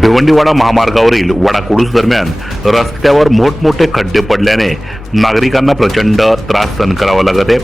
भिवंडीवाडा महामार्गावरील वडाकुडूस दरम्यान रस्त्यावर मोठमोठे खड्डे पडल्याने नागरिकांना प्रचंड त्रास सहन करावा लागत आहे.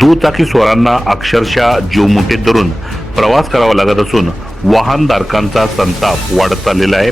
दुचाकी स्वरांना अक्षरशः जीव मुठीत धरून प्रवास करावा लागत असून वाहनधारकांचा संताप वाढत चाललेला आहे.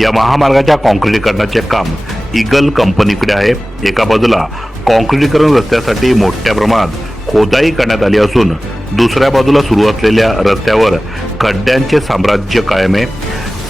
या महामार्गाच्या काँक्रिटीकरणाचे काम इगल कंपनीकडे आहे. एका बाजूला काँक्रिटीकरण रस्त्यासाठी मोठ्या प्रमाणात खोदाई करण्यात आली असून दुसऱ्या बाजूला सुरू असलेल्या रस्त्यावर खड्ड्यांचे साम्राज्य कायम आहे.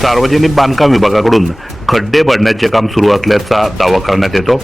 सार्वजनिक बांधकाम विभागाकडून खड्डे भरण्याचे काम सुरू असल्याचा दावा करण्यात येतो.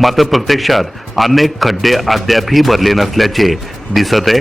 मात्र प्रत्यक्षात अनेक खड्डे अद्यापही भरले नसल्याचे दिसत आहे.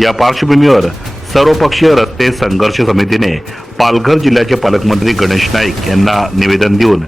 या पार्श्वभूमीवर सर्वपक्षीय रस्ते संघर्ष समितीने पालघर जिल्ह्याचे पालकमंत्री गणेश नाईक यांना निवेदन देऊन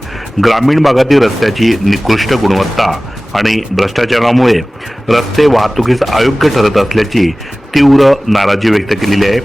ग्रामीण भागातील रस्त्याची निकृष्ट गुणवत्ता आणि भ्रष्टाचारामुळे रस्ते वाहतुकीस अयोग्य ठरत असल्याची तीव्र नाराजी व्यक्त केलेली आहे.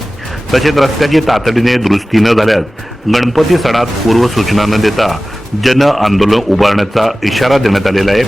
तसेच रस्त्याची तातडीने दुरुस्ती न झाल्यास गणपती सणात पूर्व सूचना न देता जन आंदोलन उभारण्याचा इशारा देण्यात आलेला आहे.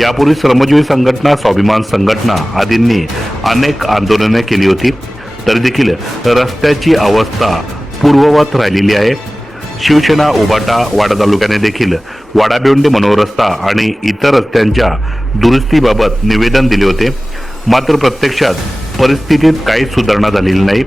यापूर्वी श्रमजीवी संघटना स्वाभिमान संघटना आदींनी अनेक आंदोलने केली होती. तरी देखील रस्त्याची अवस्था पूर्ववत राहिलेली आहे. शिवसेना उबाटा वाडा तालुक्याने देखील वाडाभिवंडी मनोरस्ता आणि इतर रस्त्यांच्या दुरुस्तीबाबत निवेदन दिले होते. मात्र प्रत्यक्षात परिस्थितीत काहीच सुधारणा झालेली नाही.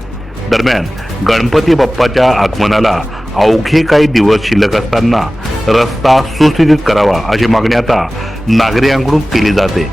दरम्यान गणपती बाप्पाच्या आगमनाला अवघे काही दिवस शिल्लक असताना रस्ता सुस्थितीत करावा अशी मागणी आता नागरिकांकडून केली जाते.